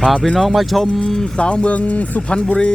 พาพี่น้องมาชมสาวเมืองสุพรรณบุรี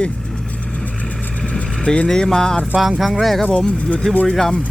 ปีนี้มาอัดฟางครั้งแรกครับผม อยู่ที่บุรีรัมย์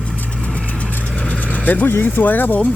เป็นผู้หญิงสวยครับผม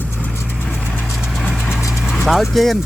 สาวเจน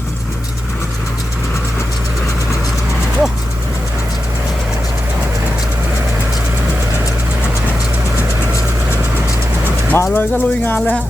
มาเลยก็ลุยงานเลยฮะ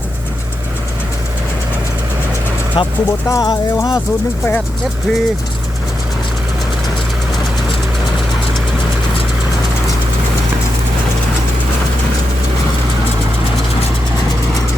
ขับคูโบต้า L5018 SP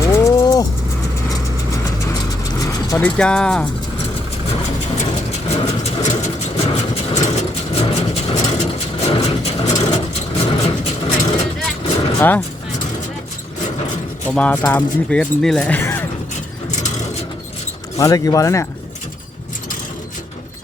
อ้ส วัสดีจ้า ฮะก็มาตาม GPS นี่แหละ มาได้กี่วันแล้วเนี่ย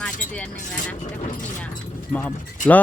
มาจะเดือนหนึ่งแล้วนะแต่เพิ่งมีงานมาเลอ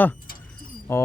อ๋อ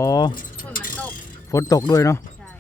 ฝนมันตก ฝนตกด้วยเนาะใช่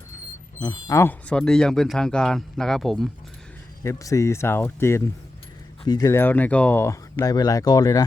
เอาเอาสวัสดีอย่างเป็นทางการนะครับผม FC สาวเจน ปีที่แล้วเนี่ยก็ได้ไปหลายก้อนเลยนะ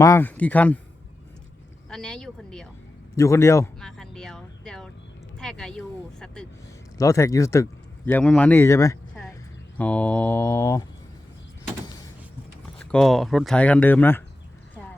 มากี่คัน ตอนนี้อยู่คนเดียว อยู่คนเดียว มาคันเดียว เดี๋ยวแท็กอะอยู่สตึกล้อแท็กอยู่ตึก ยังไม่มานี่ใช่ไหมใช่ อ๋อ ก็รถไถคันเดิมนะ ใช่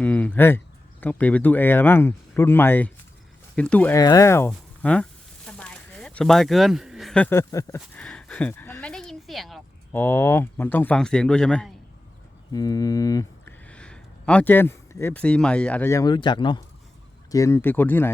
อืม เฮ้ย ต้องเปลี่ยนเป็นตู้แอร์แล้วมั้ง รุ่นใหม่ เป็นตู้แอร์แล้ว ฮะ สบายเกิน สบายเกิน มันไม่ได้ยินเสียงหร อกอ๋อ มันต้องฟังเสียงด้วยใช่ไหมอืม เอาเจน FC ใหม่อาจจะยังไม่รู้จักเนาะ เจนเป็นคนที่ไหน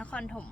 นครถม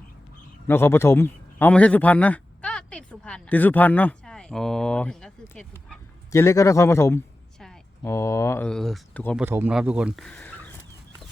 นครปฐม เอาไม่ใช่สุพรรณนะ ก็ติดสุพรรณอะติดสุพรรณเนาะ ใช่อ๋อ พูดถึงก็คือเขตสุพรรณเจนเล็กก็นครปฐม ใช่อ๋อ เออเออทุกคนปฐมนะครับทุกคน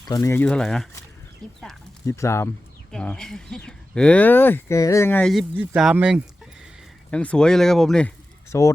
ตอนนี้อายุเท่าไหร่นะยี่สิบสามยี่สิบสาม แก่ อ่า เอ้ยแกได้ยังไงยี่ยี่สามเอง ยังสวยอยู่เลยครับผมนี่ โสด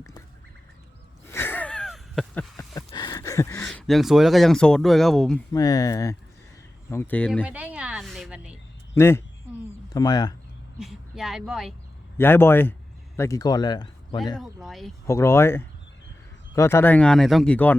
ยังสวยแล้วก็ยังโสดด้วยครับผมแม่น้องเจนยังนี่ไม่ได้งานเลยวันนี้นี่อืมทำไมอะ ย้ายบ่อยย้ายบ่อย ได้กี่ก้อนแล้วอะวันได้เนี้ไปหกร้อยเองหกร้อยก็ถ้าได้งานเนี่ยต้องกี่ก้อน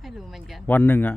ไม่รู้เหมือนกัน วันหนึ่งอะ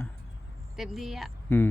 เต็มที่อะอืม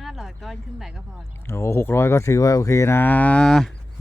ห้าร้อยก้อนขึ้นไปก็พอแล้วโอ้หกร้อยก็ถือว่าโอเคนะ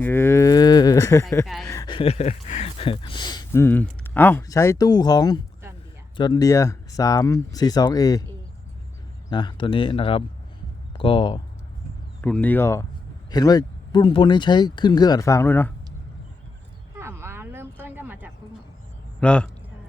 เออ ไปไกลอืม เอาใช้ตู้ของจอนเดียจนเดียสามสี่สองเอเอนะตัวนี้นะครับ ก็รุ่นนี้ก็เห็นว่ารุ่นพวกนี้ใช้ขึ้นเครื่องอัดฟางด้วยเนาะถามว่าเริ่มต้นก็มาจากพวกหนูเหรอใช่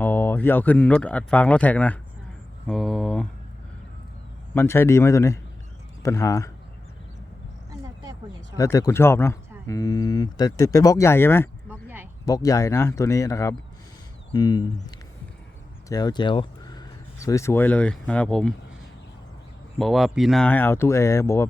อ๋อที่เอาขึ้นรถอัดฟางล้อแท็กนะใช่อ๋อมันใช้ดีไหมตัวนี้ ปัญหาอันแล้วแต่คนจะชอบแล้วแต่คุณชอบเนาะใช่อืมแต่ติดเป็นบล็อกใหญ่ใช่ไหมบล็อกใหญ่บล็อกใหญ่นะตัวนี้นะครับ อืมแจ๋วแจ๋วสวยๆเลยนะครับผม บอกว่าปีหน้าให้เอาตู้แอร์บอกว่า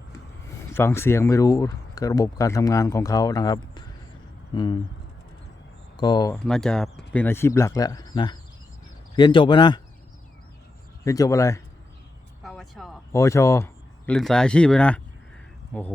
ฟังเสียงไม่รู้กับระบบการทำงานของเขานะครับ อืม ก็น่าจะเป็นอาชีพหลักแล้วนะเรียนจบแล้วนะเรียนจบอะไรปวชปวชเรียนสายอาชีพเลยนะ โอ้โห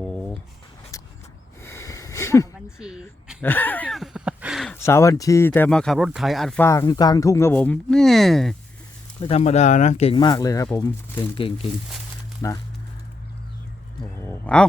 สาวบัญชี สาวบัญชี แต่มาขับรถไถอัดฟางกลางทุ่งครับผมนี่ไม่ธรรมดานะเก่งมากเลยครับผมเก่งเก่งเก่งนะโอ้โหเอา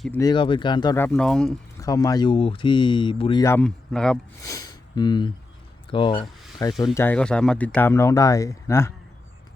คลิปนี้ก็เป็นการต้อนรับน้องเข้ามาอยู่ที่บุรีรัมย์นะครับ อืม ก็ใครสนใจก็สามารถติดตามน้องได้นะ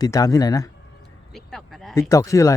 ติดตามที่ไหนนะ ติ๊กต็อกก็ได้ TikTok ชื่ออะไร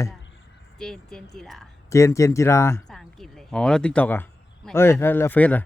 เจน เจนจิราเจนเจนจิรา ภาษาอังกฤษเลย อ๋อแล้วทิกตอกอะ เหมือนเอ้ย กันแล้วแล้วเฟซอะ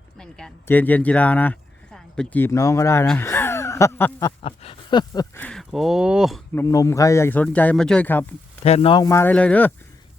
เหมือนกันเจนเจนจิรานะภาษาอังกไปฤษจีบน้องก็ได้นะ โอ้หนมๆใครอยากสนใจมาช่วยขับ แทนน้องมาได้เลยเด้อ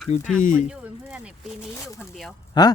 อยู่ที่หาคนอยู่เป็นเพื่อนในยปีนี้อยู่คนเดียวฮะ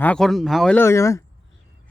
หาคนหาออยเลอร์ใช่ไหม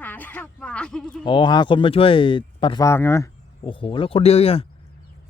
หาลากฟางอ๋อหาคนมาช่วยปัดฟางใช่ไหมโอ้โห แล้วคนเดียวยัง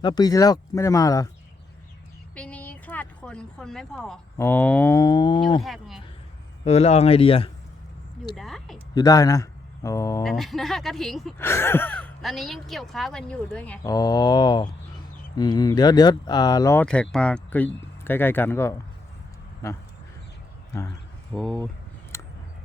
แล้วปีที่แล้วไม่ได้มาเหรอปีนี้ขาดคนคนไม่พออ๋ออยู่แท็กไงเออแล้วเอาไงดีอะอยู่ได้ อยู่ได้นะ อ๋อแต่หน้าก็ทิ้ง ตอนนี้ยังเกี่ยวข้าวกันอยู่ด้วยไง อ๋ออืมๆเดี๋ยวเดี๋ยวอ่าล้อแท็กมาก็ใกล้ๆกันก็นะอ่าโอ้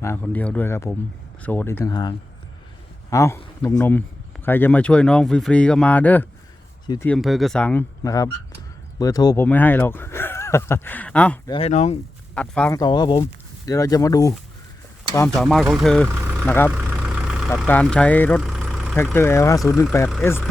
มาคนเดียวด้วยครับผมโสดอีกต่างหากเอาหนุ่มๆ ใครจะมาช่วยน้องฟรีๆก็มาเด้ออยู่ที่อำเภอกระสังนะครับ เบอร์โทรผมไม่ให้หรอก เอาเดี๋ยวให้น้องอัดฟางต่อครับผม เดี๋ยวเราจะมาดูความสามารถของเธอนะครับ กับการใช้รถแท็กเตอร์ L5018 SP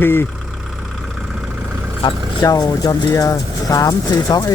อัดเจ้าจอนเดีย 342A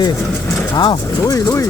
เอาลุยลุย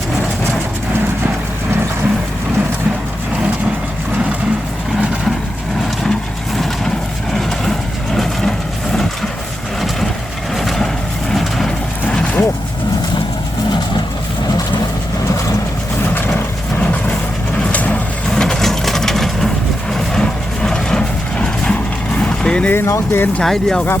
ปีนี้น้องเจนใช้เดียวครับ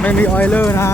ไม่มีออยเลอร์นะ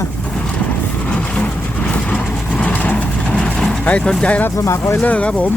ใครสนใจรับสมัครออยเลอร์ครับผม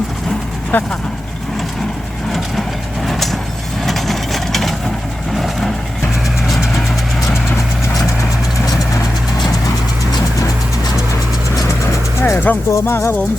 แม่คล่องตัวมากครับผม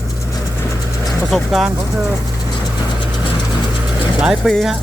ประสบการณ์ของเธอ หลายปีฮะ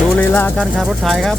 ดู ลีลาการขับรถไถครับ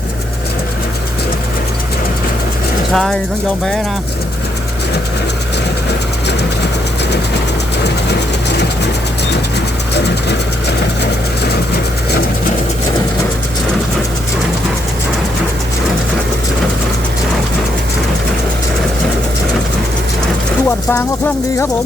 ชายต้องยอมแพ้นะตรวจฟางก็คล่องดีครับผม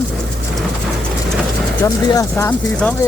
จำเดียสามสี่สองเอ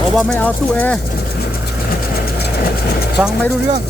บอกว่าไม่เอาตู้แอร์ฟังไม่รู้เรื่อง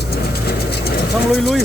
ต้องลุยลุย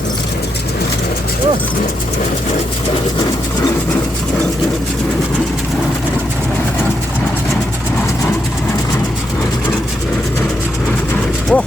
โอ้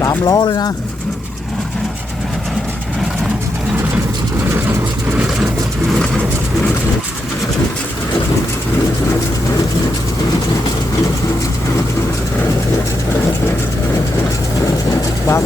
สามล้อเลยนะ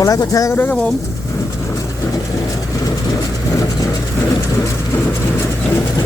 กดไลค์กดแชร์กันด้วยครับผม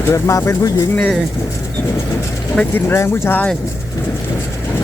เกิดมาเป็นผู้หญิงนี่ ไม่กินแรงผู้ชาย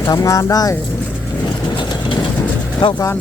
ทำงานได้ เท่ากัน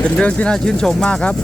เป็นเรื่องที่น่าชื่นชมมากครับ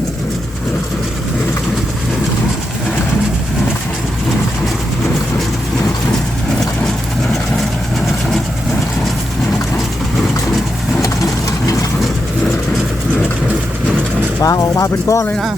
ฟางออกมาเป็นก้อนเลยนะ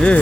นี่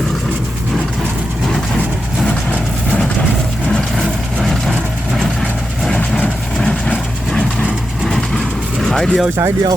ใช้เดียวใช้เดียว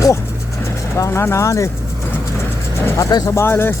โอ้ฟางหนาๆนี่ตัดได้สบายเลย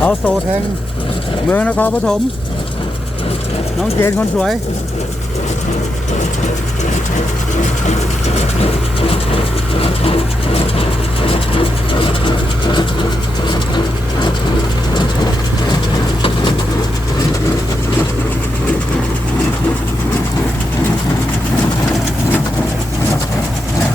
เอาโซแทง เมืองนครปฐมน้องเจนคนสวยมื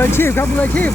ออาชีพครับมืออาชีพ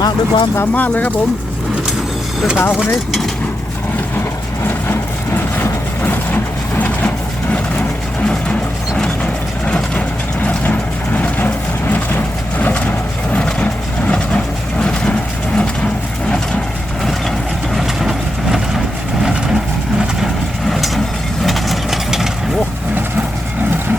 มากด้วยความสามารถเลยครับผมเจ้าสาวคนนี้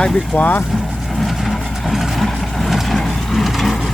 ายบิดขวา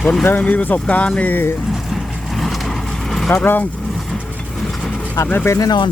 คนที่มีประสบการณ์นี่ครับรองอัดไม่เป็นแน่นอน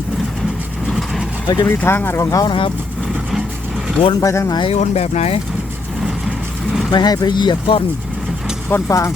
เราจะมีทางอัดของเขานะครับ วนไปทางไหนวนแบบไหน ไม่ให้ไปเหยียบก้อนก้อนฟาง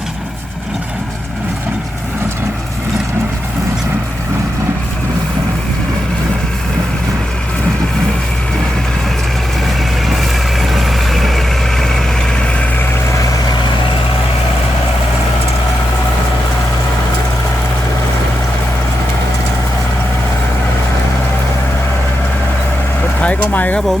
รถไถก็ใหม่ครับผม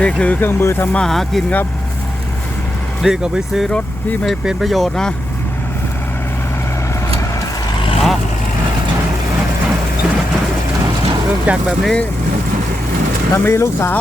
นี่คือเครื่องมือทำมาหากินครับดีกว่าไปซื้อรถที่ไม่เป็นประโยชน์นะอะเครื่องจักรแบบนี้ ถ้ามีลูกสาว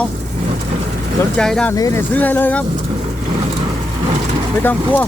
สนใจด้านนี้เนี่ยซื้อให้เลยครับ ไม่ต้องกลัว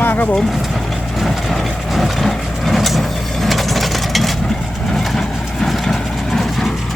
มากครับผม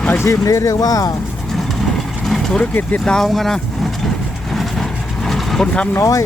อาชีพนี้เรียกว่า ธุรกิจติดดาวกันนะ คนทำน้อย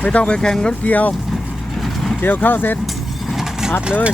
ไม่ต้องไปแข่งรถเกี่ยว เกี่ยวเข้าเสร็จ อัดเลย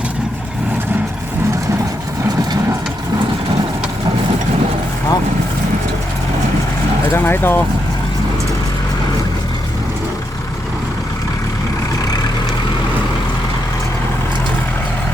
เอาไปทางไหนต่อ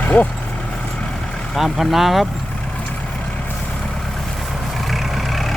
โอ้ตามคันนาครับ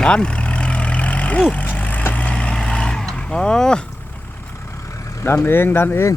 ดันอู้เออดันเอง ดันเอง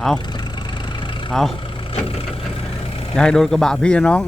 เอา เอา อย่าให้โดนกระบะพี่นะน้อง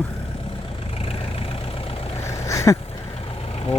โอ้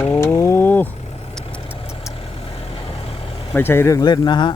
ไม่ใช่เรื่องเล่นนะฮะ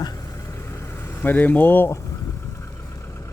ไม่ได้โม้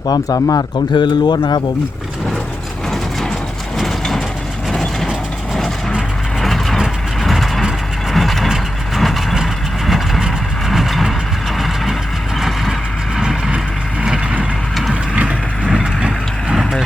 ความสามารถของเธอล้วนนะครับผม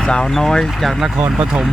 สาวน้อยจากนครปฐม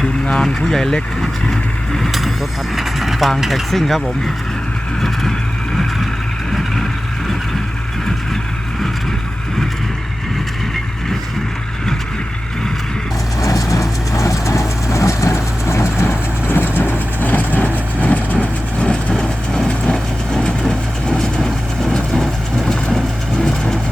ทีมงานผู้ใหญ่เล็กรถอัด ฟางแท็กซิ่งครับผม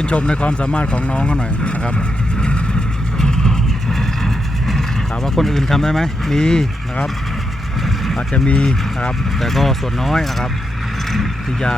ชื่นชมในความสามารถของน้องเขาหน่อยนะครับ ถามว่าคนอื่นทำได้ไหมมีนะครับ อาจจะมีนะครับ แต่ก็ส่วนน้อยนะครับ ที่จะ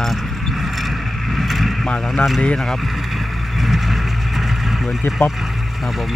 มาทางด้านนี้นะครับ เหมือนที่ป๊อปนะครับผม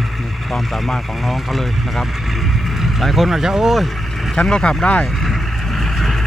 ความสามารถของน้องเขาเลยนะครับ หลายคนอาจจะโอ้ยฉันก็ขับได้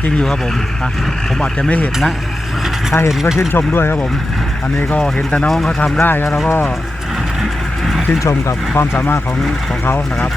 จริงอยู่ครับผมอะผมอาจจะไม่เห็นนะ ถ้าเห็นก็ชื่นชมด้วยครับผม อันนี้ก็เห็นแต่น้องเขาทำได้แล้วก็ชื่นชมกับความสามารถของของเขานะครับ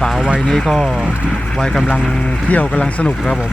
สาวๆวัยนี้ก็วัยกำลังเที่ยวกำลังสนุกครับผม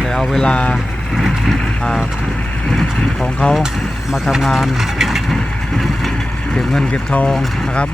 แต่เอาเวลาอาของเขามาทำงาน เก็บเงินเก็บทองนะครับ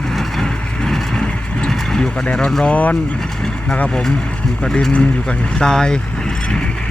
อยู่กับแดดร้อนๆนะครับผมอยู่กับดินอยู่กับหินทราย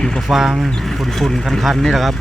อยู่กับฟางฝุ่นๆคันๆนี่แหละครับ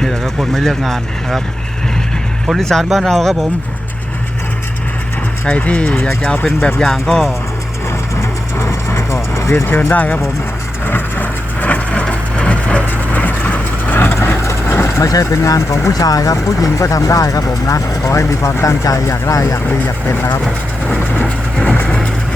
นี่แหละก็คนไม่เลือกงานนะครับ คนอีสานบ้านเราครับผม ใครที่อยากจะเอาเป็นแบบอย่างก็ ก็เรียนเชิญได้ครับผมไม่ใช่เป็นงานของผู้ชายครับ ผู้หญิงก็ทำได้ครับผมนะขอให้มีความตั้งใจอยากได้อยากดีอยากเป็นนะครับ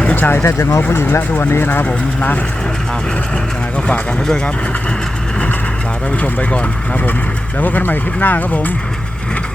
ผู้ชายแทบจะง้อผู้หญิงแล้วทุกวันนี้นะครับผมนะอะยังไง ก็ฝากกันไว้ด้วยครับฝากท่านผู้ชมไปก่อนนะครับผม แล้วพบกันใหม่คลิปหน้าครับผม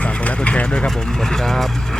ฝากกดไลค์กดแชร์ด้วยครับผมสวัสดีครับ